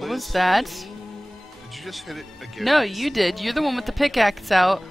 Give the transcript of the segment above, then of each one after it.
was that? Did you just hit it again? No, you did. You're the one with the pickaxe out.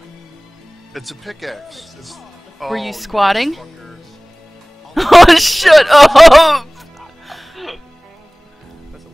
It's a pickaxe. It's, Were you oh, squatting? fucker. Oh, shut up!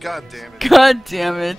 God damn it. God damn it.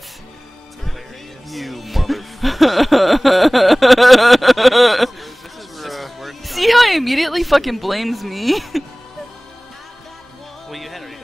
You motherfucker. See how he immediately fucking blames me? Well, you had already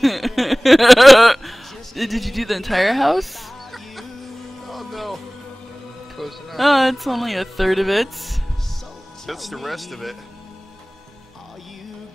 done. Did you do the entire house? oh no. Close enough. Oh, it's only a third of it. That's the rest of it.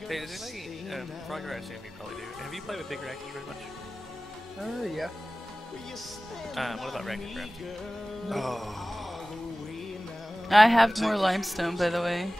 Hey, is anybody, um, Frogger, I assume you probably do. Have you played with big reactors very much? Oh, yeah. Um, what about Reactor Craft? Oh, I have more limestone, by the way.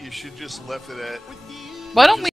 you should just left it at Why don't we